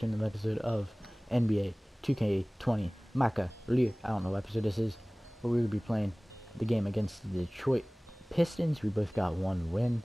to another episode of NBA 2K20 Maka Liu. I don't know what episode this is, but we're going to be playing the game against the Detroit Pistons. We both got one win,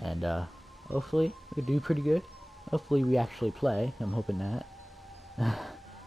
and uh, hopefully we do pretty good. Hopefully we actually play. I'm hoping that.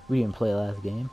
we didn't play last game.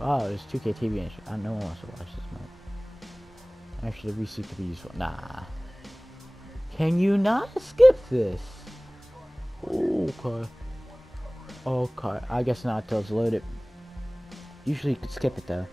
Wow, there's 2K TV and I no one wants to watch this man. Actually, VC could be useful. Nah. Can you not skip this? Okay. Okay. I guess not until it's loaded. Usually you could skip it though.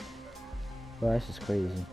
This is crazy.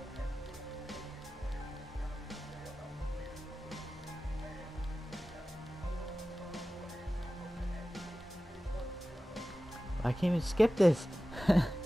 I can't even skip this.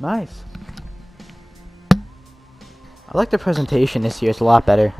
Nice. I like the presentation this year. It's a lot better.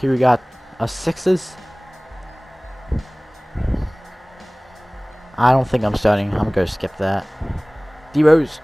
Here we got a sixes. I don't think I'm starting. I'm gonna skip that. D Rose.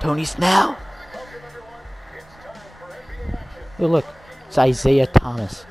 Tony Snell. Oh look, it's Isaiah Thomas.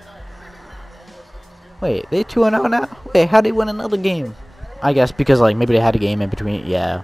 Wait, they 2 0 now? Wait, how did they win another game? I guess because like maybe they had a game in between. Yeah.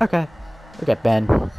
Okay. Look at Ben.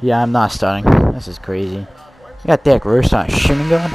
Yeah, I'm not starting. This is crazy. You got Derrick Rose on a shooting gun.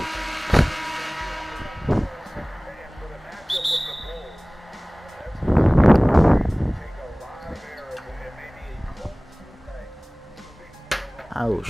Oh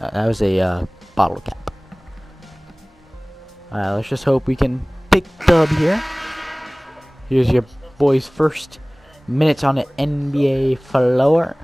that was a uh, bottle cap. Alright, let's just hope we can pick dub here. Here's your boy's first minutes on the NBA floor.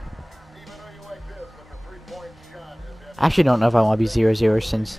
I actually don't know if I want to be 0 0 since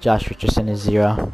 Josh Richardson is 0.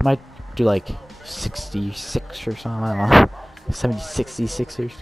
I Might do like 66 or something. I don't know. 70 66ers.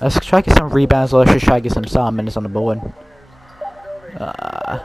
Let's try to get some rebounds. Let's just try to get some solid minutes on the board. Uh,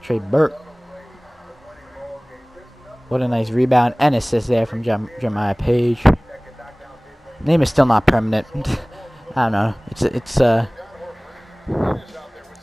Trey Burke. What a nice rebound and assist there from Jem Jeremiah Page. Name is still not permanent. I don't know. It's it's uh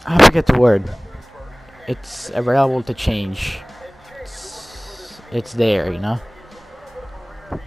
I forget the word. It's available to change. It's, it's there, you know. There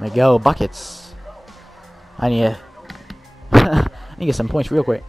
we go, buckets. I need I need to get some points real quick.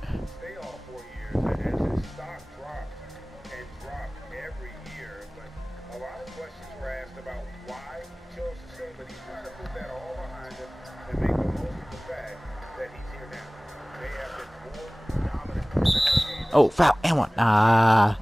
Oh, foul, and one. Ah.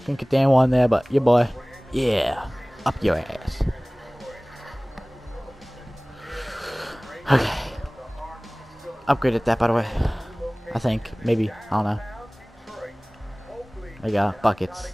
Couldn't get that one there, but your boy. Yeah. Up your ass. Okay. Upgraded that, by the way. I think. Maybe. I don't know. There got. Buckets.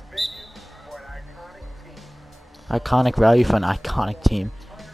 Iconic value for an iconic team.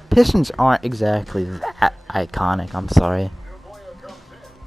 Pistons aren't exactly that iconic. I'm sorry.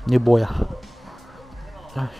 New boy. Gosh.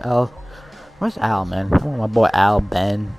Al. Where's Al, man? I want my boy Al, Ben.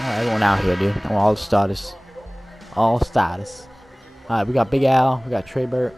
Everyone out here, dude. I want all the status. All status. Alright, we got Big Al. We got Trey Burke.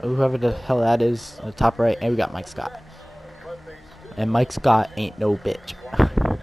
Whoever the hell that is on the top right. And we got Mike Scott. And Mike Scott ain't no bitch.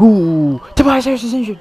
Ooh, Tobias Harris is injured.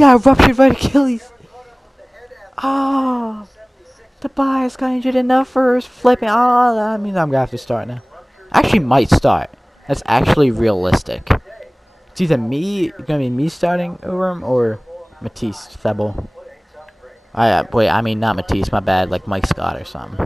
Yeah, ruptured right Achilles. Ah, oh, Tobias got injured enough the first flipping. Ah, oh, that means I'm gonna have to start now. Actually, might start. That's actually realistic. It's either me, gonna be me starting over him, or Matisse Thybulle. I uh, wait, I mean not Matisse. My bad. Like Mike Scott or something.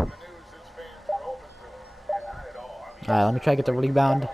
Alright, let me try to get the rebound.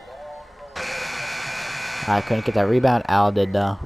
I couldn't get that rebound. Al did though.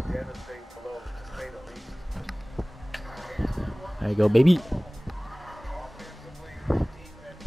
There you go, baby.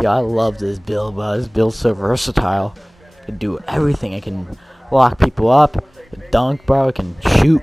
Yeah, I love this build, bro. This build's so versatile. It can do everything. I can lock people up, dunk, bro. It can shoot.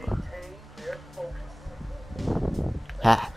Ha.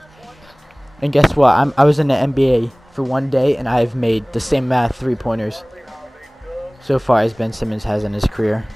And guess what? I'm, I was in the NBA for one day, and I've made the same amount of three-pointers so far as Ben Simmons has in his career.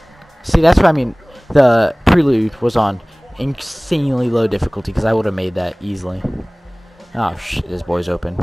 See, that's what I mean. The prelude was on insanely low difficulty because I would have made that easily. Oh shit, this boy's open.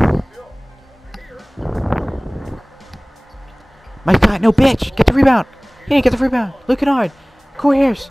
My God, no bitch! Get the rebound! Hey, get the rebound! Look at hard! Corey Harris!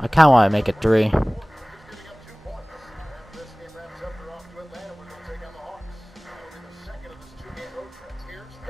I kinda wanna make it three.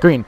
Green.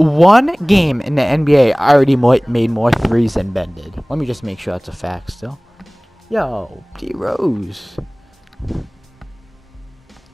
One game in the NBA I already made more threes than Ben did. Let me just make sure that's a fact still. Yo, D Rose.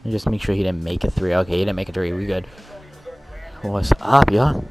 Just make sure he didn't make a three. Okay, he didn't make a three. We good. What's up, y'all?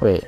Wait.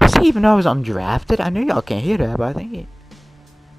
Does he even know I was undrafted? I know y'all can't hear that, but I think he,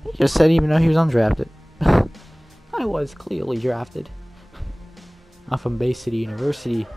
he just said even though he was undrafted. I was clearly drafted. I'm from Bay City University.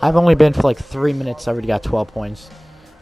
I've only been for like three minutes. I already got 12 points.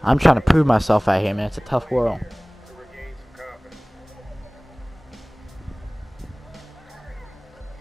I'm trying to prove myself out here, man. It's a tough world.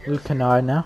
Luke Kennard now.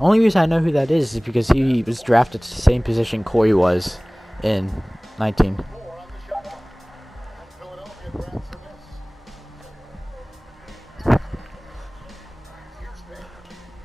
Only reason I know who that is is because he was drafted to the same position Corey was in 19.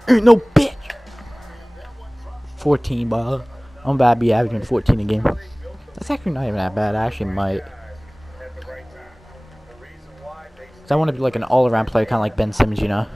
Ain't no bitch. 14, bro. I'm about to be averaging 14 a game. That's actually not even that bad. I actually might. Cause I want to be like an all-around player, kind of like Ben Simmons, you know.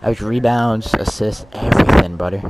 Average rebounds, assists, everything, buddy.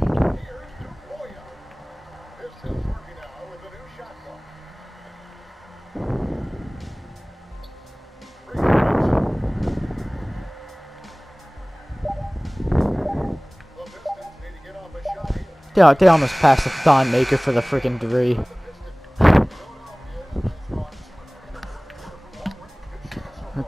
Yeah, they almost passed the Thon Maker for the freaking three.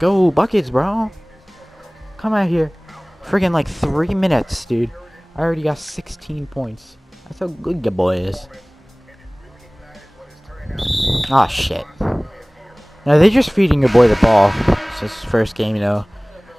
Go buckets, bro. Come out here. Friggin' like three minutes, dude. I already got 16 points. That's how good your boy is. Ah, oh, shit. Now, they're just feeding your boy the ball. It's his first game, you know.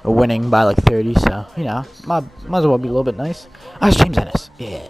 Winning by like 30, so, you know. Might, might as well be a little bit nice. Ah, it's James Ennis. Yeah.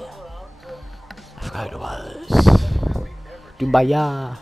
I forgot who it was. Dubaya.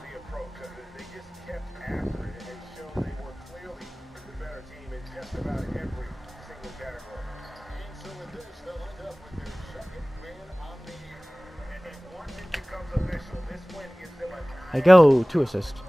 I go, two assists.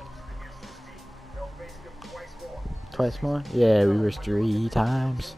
Twice more? Yeah, we were three times.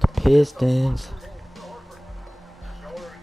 The Pistons.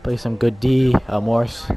Play some good D, uh, Morris.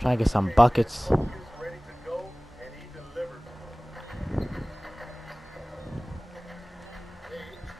Trying to get some buckets.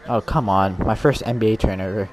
Oh, come on. My first NBA turnover.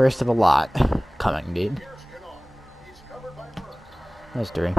First of a lot. Coming, dude. That's three.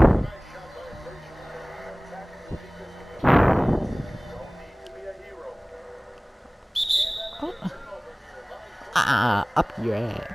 Ah, up your ass.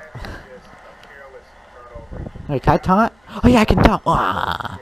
Wait, can I taunt? Oh yeah, I can taunt. Ah.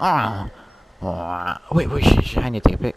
Ah. ah. Wait, wait, sh sh I need to take a pic.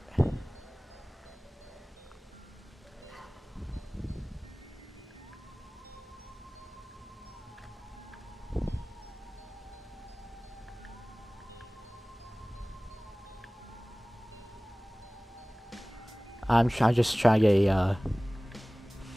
I'm, just trying to get a uh,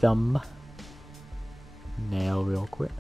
thumb nail real quick.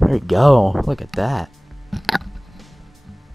There we go. Look at that.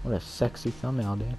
What a sexy thumbnail, dude.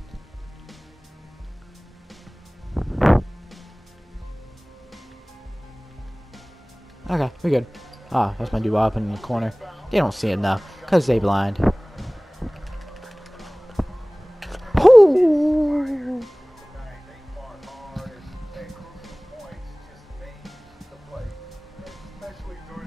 Okay, we're good. Ah, that's my dude up in the corner. They don't see it now, because they blind.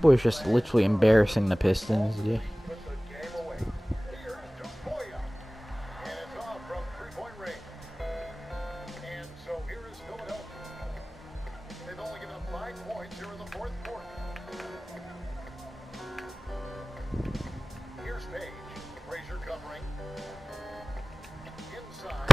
Boy's just literally embarrassing the Pistons, dude.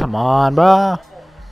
Come on, bro.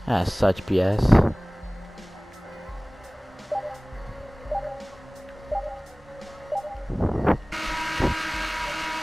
That's such BS.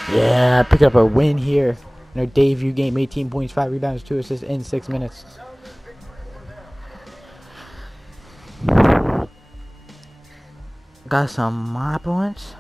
Yeah, pick up a win here. You know, Dave, you game 18 points, 5 rebounds, 2 assists in 6 minutes. Got some my points.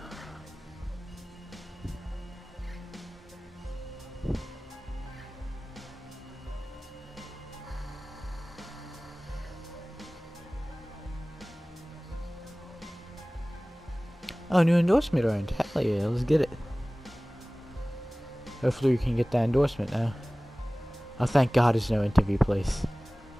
Oh, new endorsement earned. Hell yeah, let's get it. Hopefully we can get that endorsement now. Oh, thank God there's no interview place.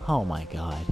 Oh my God.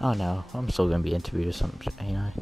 Oh no, I'm still gonna be interviewed or something, ain't I?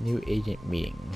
New agent meeting.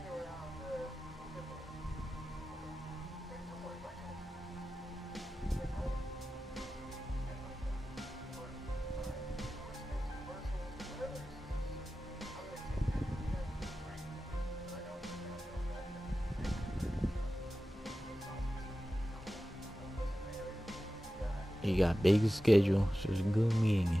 You got big schedule, so it's a good meeting.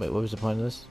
Wait, what was the point of this?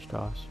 Strauss.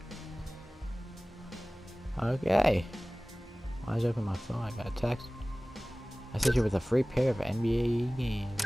Okay. Why is open my phone? I got a text. I sent you with a free pair of NBA games.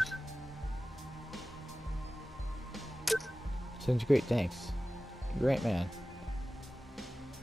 Sounds great, thanks. Great man.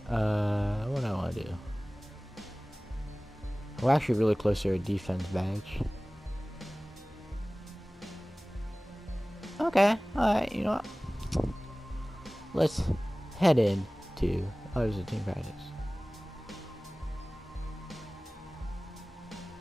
Uh, what do I want to do? We're actually really close to a defense badge. Okay, alright, you know what? Let's head in to... Oh, there's a team practice.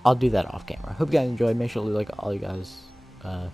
I'll do that off camera. Hope you guys enjoyed. Make sure to like all you guys, uh,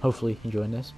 hopefully enjoying this.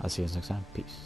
I'll see you guys next time. Peace.